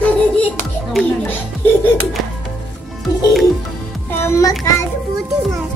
Terima kasih putih mas.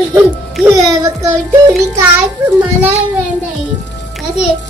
Ya, Kita akan cari kain pemandai pemandai. Kasih.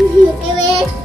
嘿嘿 gì?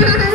Yeah.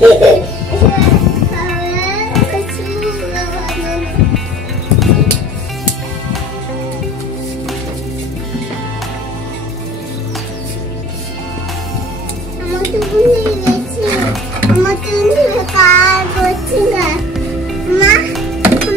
Mama,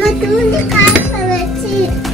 I'm doing the car for the